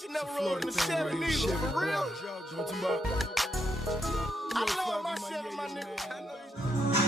she never rode in the Chevy neither. For real? I love my Chevy, my nigga.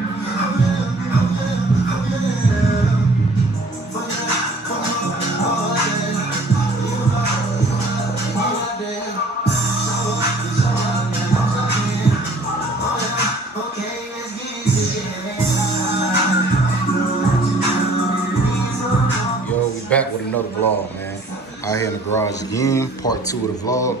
Another vlog, man. Out here in the garage again, part two of the vlog.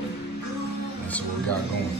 That's what we got going.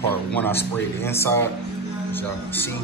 Part one, I sprayed the inside, as y'all can see.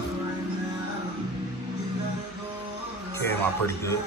Came out pretty good.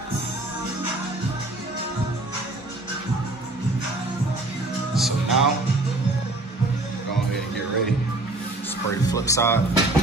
So now, go ahead and get ready. Spray the flip side.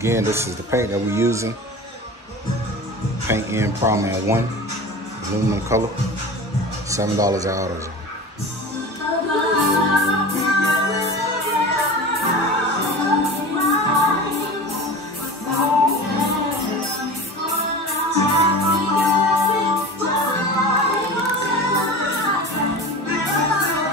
Again, this is the paint that we're using. Paint in Proman 1, aluminum color, $7 at AutoZone.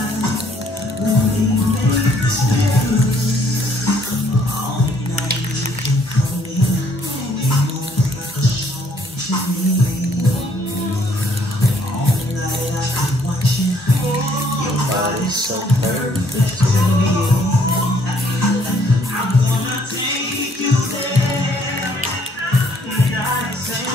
Sounds like when we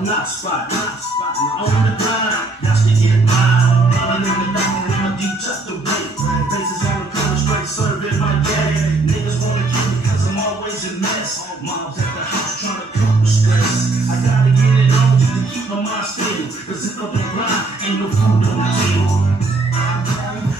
a knock spot. Knock spot. On the grind, got to get mine. Running in the back and my deep just to wait. Faces on the corner, straight serving my game. Niggas wanna kill me cause I'm always a mess. Mom's at the house trying to cope with stress. I gotta get it on just to keep my mind steady. Cause if I'm grind, ain't no food on the table.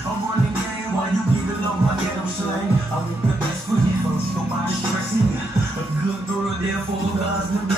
I'm running game while you giving up my ghetto slang. I'm the best for you first, nobody stressing. A good girl, therefore God's the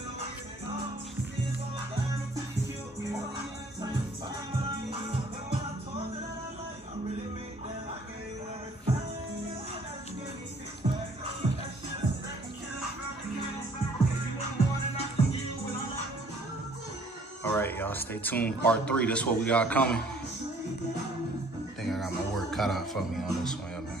y'all, stay tuned. Part three, that's what we got coming. I think I got my work cut out for me on this one, man.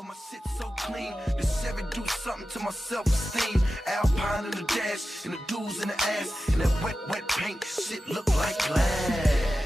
but my shit so clean. This every do something to my self-esteem. Alpine in the dash, and the dudes in the ass, and that wet, wet paint shit look like glass.